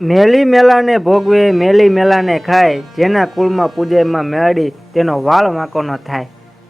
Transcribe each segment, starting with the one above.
મેલી મેલાને ભોગવે મેલી મેલાને ખાય, જેના કુળમાં પૂજામાં મેળડી તેનો વાળ વાંકો ન થાય.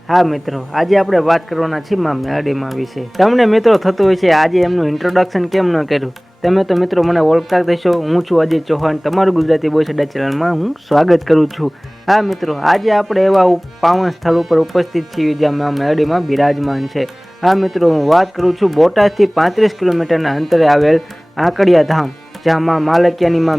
હા, મિત્રો, આજે આપણે વાત કરવાના છીએ માં મેળીમાં વિશે. તમને મિત્રો થતું હોય છે આજે એમનું ઇન્ટ્રોડક્શન કેમ ન કર્યું? તમે તો મિત્રો મને ઓળખતા થશો હું છું અજય ચૌહાણ, તમારું ગુજરાતી બોય સડા ચેનલમાં હું સ્વાગત કરું છું. હા, મિત્રો, આજે આપણે એવા પાવન સ્થળ ઉપર ઉપસ્થિત છીએ જ્યાં માં મેળડીમાં બિરાજમાન છે. હા, મિત્રો, હું વાત કરું છું બોટાદથી પાંત્રીસ કિલોમીટરના અંતરે આવેલ આંકડિયા ધામ. જ્યાં માં માલકિયાની માં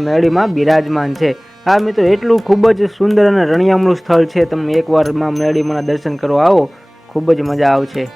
મેળીમાં બિરાજમાન છે. આ મિત્રો, એટલું ખૂબ જ સુંદર અને રણિયામણું સ્થળ છે. તમે એકવારમાં મેળીમાના દર્શન કરવા આવો, ખૂબ જ મજા આવશે.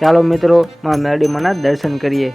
ચાલો મિત્રો, માં મેળીમાના દર્શન કરીએ.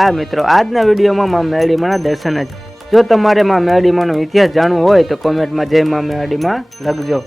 આ મિત્રો, આજના વિડીયોમાં માં મેળીમાંના દર્શન જ. જો તમારે માં મેળીમાંનો ઇતિહાસ જાણવો હોય તો કોમેન્ટમાં જય માં મેળીમાં લખજો.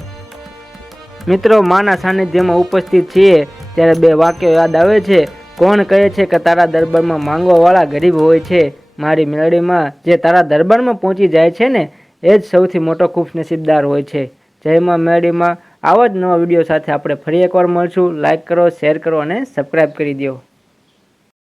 મિત્રો, માના સાનિધ્યમાં ઉપસ્થિત છીએ. ત્યારે બે વાક્યો યાદ આવે છે. કોણ કહે છે કે તારા દરબારમાં માંગવાવાળા ગરીબ હોય છે? મારી મેળીમાં, જે તારા દરબારમાં પહોંચી જાય છે ને, એ જ સૌથી મોટો ખુશ નસીબદાર હોય છે. જય માં મેળીમાં. આવા જ નવા વીડિયો સાથે આપણે ફરી એકવાર મળશું. લાઇક કરો, શેર કરો અને સબસ્ક્રાઈબ કરી દો